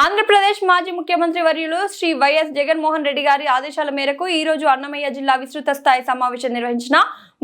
ఆంధ్రప్రదేశ్ మాజీ ముఖ్యమంత్రి వర్యులు శ్రీ వైఎస్ జగన్మోహన్ రెడ్డి గారి ఆదేశాల మేరకు ఈ రోజు అన్నమయ్య జిల్లా విస్తృత స్థాయి సమావేశం నిర్వహించిన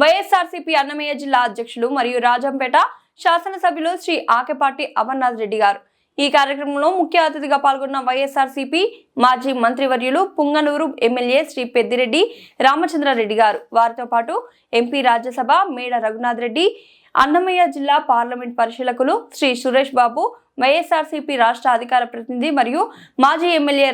వైఎస్ఆర్సీపీ అన్నమయ్య జిల్లా అధ్యక్షులు మరియు రాజంపేట శాసనసభ్యులు శ్రీ ఆకెపాటి అమర్నాథ్ రెడ్డి గారు. ఈ కార్యక్రమంలో ముఖ్య అతిథిగా పాల్గొన్న వైఎస్ఆర్సీపీ మాజీ మంత్రివర్యులు పుంగనూరు ఎమ్మెల్యే శ్రీ పెద్దిరెడ్డి రామచంద్రారెడ్డి గారు. వారితో పాటు ఎంపీ రాజ్యసభ మేడ రఘునాథ్ రెడ్డి అన్నమయ్య జిల్లా పార్లమెంట్ పరిశీలకులు శ్రీ సురేష్ బాబు వైఎస్ఆర్సీపీ రాష్ట్ర అధికార ప్రతినిధి మరియు మాజీ ఎమ్మెల్యే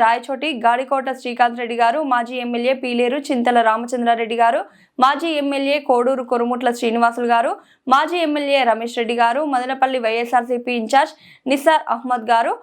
రాయచోటి గాడికోట శ్రీకాంత్ రెడ్డి గారు మాజీ ఎమ్మెల్యే పీలేరు చింతల రామచంద్రారెడ్డి గారు మాజీ ఎమ్మెల్యే కోడూరు కొరుముట్ల శ్రీనివాసులు గారు మాజీ MLA Ramesh Reddy garu Madanapalle YSRCP in-charge Nisar Ahmed garu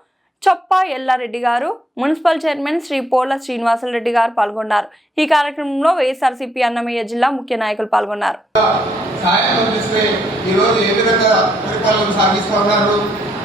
Choppa Ellareddy garu municipal chairman Shri Pola Srinivasulu Reddy garu పాల్గొన్నారు. ఈ కార్యక్రమంలో వైఎస్ఆర్సీపీ అన్నమయ్య జిల్లా ముఖ్య నాయకులు పాల్గొన్నారు.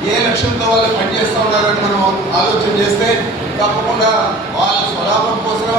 ఏ లక్ష్యంతో వాళ్ళు పనిచేస్తూ ఉన్నారని మనం ఆలోచన చేస్తే తప్పకుండా వాళ్ళ స్వలాభం కోసం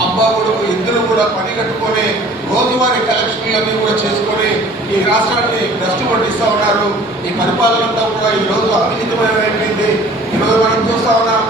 అబ్బా కొడుకు ఇద్దరు కూడా పని కట్టుకొని రోజువారీ కలెక్షన్లన్నీ కూడా చేసుకొని ఈ రాష్ట్రాన్ని భ్రష్టు పట్టిస్తూ ఉన్నారు. ఈ పరిపాలన అంతా కూడా ఈరోజు అవినీతిమయమైపోయింది ఈరోజు మనం చూస్తా ఉన్నాం.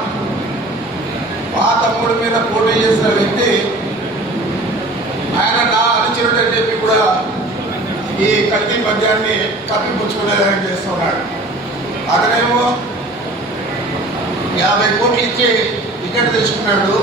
మా తమ్ముడి మీద పోటీ చేసిన వ్యక్తి ఆయన నా అనుచరుడు అని చెప్పి కూడా ఈ కల్తీ మద్యాన్ని కప్పిపుచ్చుకునేదాన్ని చేస్తున్నాడు అతనేమో యాభై కోట్లు ఇచ్చి టికెట్ తెచ్చుకున్నాడు.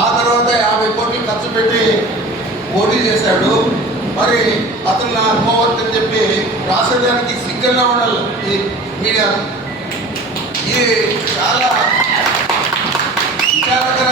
ఆ తర్వాత యాభై కోట్లు ఖర్చు పెట్టి పోటీ చేశాడు. మరి అతను నా అనుభవత్ అని చెప్పి రాసేదానికి సిగ్గంగా ఉండాలి ఈ మీడియా. ఇది చాలా విచారకర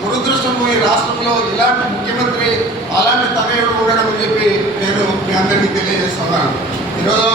దురదృష్టం ఈ రాష్ట్రంలో ఇలాంటి ముఖ్యమంత్రి అలాంటి తనయుడు ఉండడం అని చెప్పి నేను మీ అందరికీ తెలియజేస్తున్నాను. ఈరోజు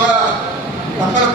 బంగళపల్లె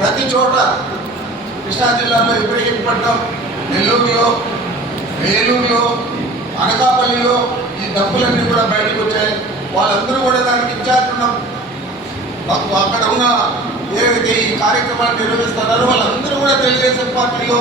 ప్రతి చోట కృష్ణా జిల్లాలో ఇబ్రహీంపట్నం నెల్లూరులో వేలూరులో అనకాపల్లిలో ఈ డబ్బులన్నీ కూడా బయటకు వచ్చాయి. వాళ్ళందరూ కూడా దానికి ఇన్ఛార్జ్ ఉన్న. అక్కడ ఉన్న ఏదైతే ఈ కార్యక్రమాన్ని నిర్వహిస్తున్నారో వాళ్ళందరూ కూడా తెలుగుదేశం పార్టీలో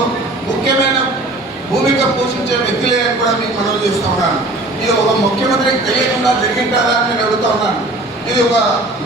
ముఖ్యమైన భూమిక పోషించే వ్యక్తులే అని కూడా మీకు మనవి చేస్తా ఉన్నాను. ఇది ఒక ముఖ్యమంత్రికి తెలియకుండా జరిగింటారా అని నేను అడుగుతా ఉన్నాను. ఇది ఒక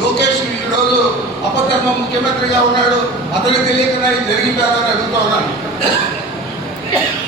లోకేష్ ఈరోజు అపధర్మ ముఖ్యమంత్రిగా ఉన్నాడు. అతనికి తెలియకుండా ఇది జరిగిపోయారని అడుగుతా ఉన్నాను.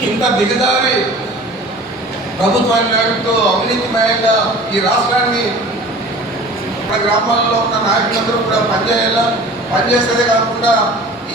ఇంత దిగదారి ప్రభుత్వాన్ని నడుపుతూ అవినీతిమయంగా ఈ రాష్ట్రాన్ని మన గ్రామాల్లో ఉన్న నాయకులందరూ కూడా పనిచేయాలా? పనిచేసేదే కాకుండా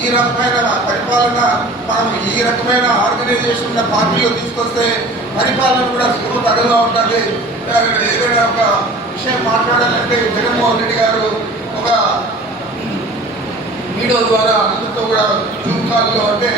ఈ రకమైన పరిపాలన మనం ఈ రకమైన ఆర్గనైజేషన్ పార్టీలో తీసుకొస్తే పరిపాలన కూడా సులభతరంగా ఉంటుంది ఏదైనా ఒక విషయం మాట్లాడాలంటే జగన్మోహన్ రెడ్డి గారు ఒక వీడియో ద్వారా అందరితో కూడా జూమ్ కాల్లో అంటే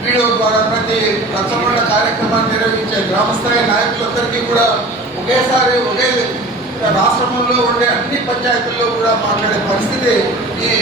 వీడియో ద్వారా ప్రతి రచ్చబండ కార్యక్రమాన్ని నిర్వహించే గ్రామస్థాయి నాయకులందరికీ కూడా ఒకేసారి ఒకే రాష్ట్రంలో ఉండే అన్ని పంచాయతీల్లో కూడా మాట్లాడే పరిస్థితి ఈ